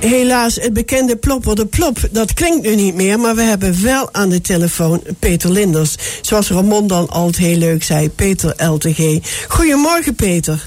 helaas, het bekende plopper de plop, dat klinkt nu niet meer. Maar we hebben wel aan de telefoon Peter Linders. Zoals Ramon dan altijd heel leuk zei, Peter LTG. Goedemorgen, Peter.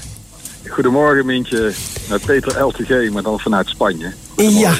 Goedemorgen, Mintje. Met Peter LTG, maar dan vanuit Spanje. Ja,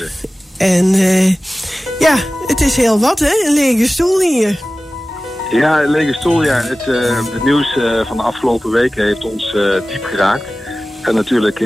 en uh, ja, het is heel wat, hè? Een lege stoel hier. Ja, een lege stoel, ja. Het, uh, het nieuws uh, van de afgelopen weken heeft ons diep geraakt. En natuurlijk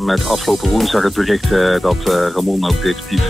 met afgelopen woensdag het bericht dat Ramon ook definitief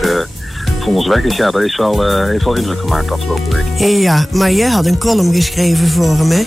van ons weg is. Ja, dat is wel, heeft wel indruk gemaakt afgelopen week. Ja, maar jij had een column geschreven voor hem, hè?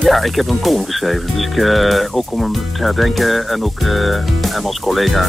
Ja, ik heb een column geschreven. Dus ik, ook om hem te herdenken en ook hem als collega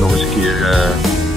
nog eens een keer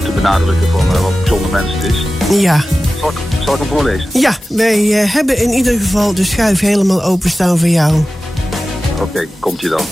te benadrukken van wat een bijzonder mens het is. Ja. Zal ik, zal ik hem voorlezen? Ja, wij hebben in ieder geval de schuif helemaal openstaan voor jou. Oké, okay, komt je dan.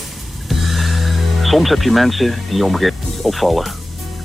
Soms heb je mensen in je omgeving die opvallen.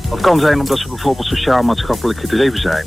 Dat kan zijn omdat ze bijvoorbeeld sociaal-maatschappelijk gedreven zijn,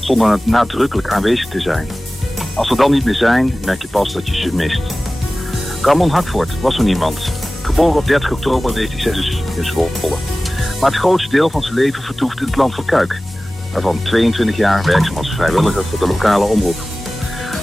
zonder nadrukkelijk aanwezig te zijn. Als ze dan niet meer zijn, merk je pas dat je ze mist. Ramon Hakvoort was er niemand. Geboren op 30 oktober 1966 in Zwolle. Maar het grootste deel van zijn leven vertoeft in het land van Kuik waarvan 22 jaar werkzaam als vrijwilliger voor de lokale omroep.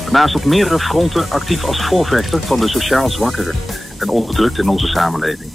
Daarnaast op meerdere fronten actief als voorvechter van de sociaal zwakkeren en onderdrukt in onze samenleving.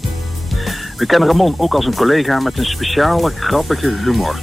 We kennen Ramon ook als een collega met een speciale, grappige humor.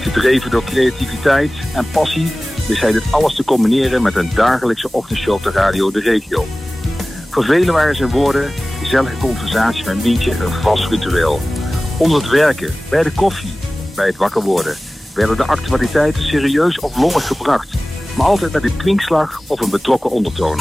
Gedreven door creativiteit en passie wist hij dit alles te combineren met een dagelijkse ochtendshow op de radio De Regio. Voor velen waren zijn woorden, gezellige conversatie met Mientje een vast ritueel. Onder het werken, bij de koffie, bij het wakker worden werden de actualiteiten serieus of lollig gebracht, maar altijd met een kwinkslag of een betrokken ondertoon.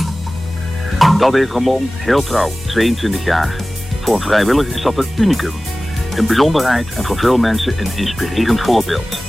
Dat heeft Ramon heel trouw, 22 jaar. Voor een vrijwilliger is dat een unicum. Een bijzonderheid en voor veel mensen een inspirerend voorbeeld.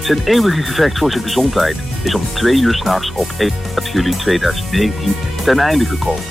Zijn eeuwige gevecht voor zijn gezondheid is om twee uur s'nachts op 1 juli 2019 ten einde gekomen.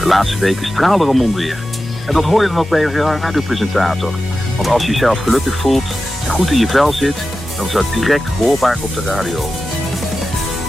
De laatste weken straalde Ramon weer. En dat hoor je dan ook bij een radiopresentator. Want als je jezelf gelukkig voelt en goed in je vel zit, dan is dat direct hoorbaar op de radio.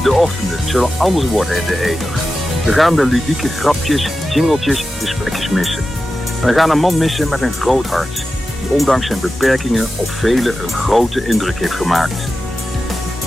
De ochtenden zullen anders worden in de ether. We gaan de ludieke grapjes, jingeltjes en gesprekjes missen. We gaan een man missen met een groot hart, die ondanks zijn beperkingen op velen een grote indruk heeft gemaakt.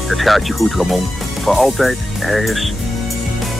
Het gaat je goed, Ramon. Voor altijd ergens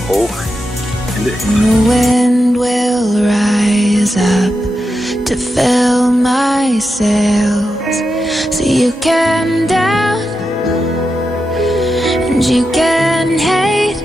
hoog in de The wind will rise up to fill my sails. So you can down and you can hate,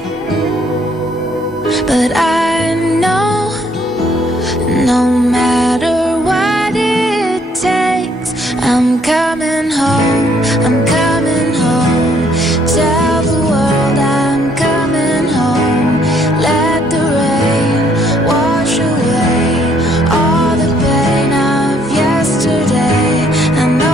but I no matter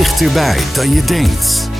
dichterbij dan je denkt.